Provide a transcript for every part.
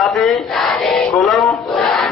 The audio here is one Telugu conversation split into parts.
జాతి కులం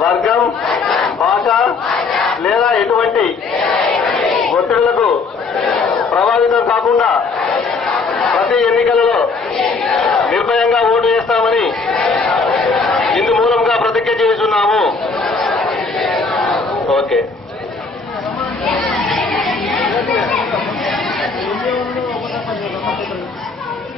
వర్గం భాష లేదా ఎటువంటి ఒత్తిళ్ళకు ప్రభావితం కాకుండా ప్రతి ఎన్నికలలో నిర్భయంగా ఓటు వేస్తామని ఇందు మూలంగా ప్రతిజ్ఞ చేస్తున్నాము ఓకే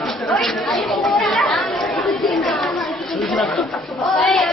おい、ありが。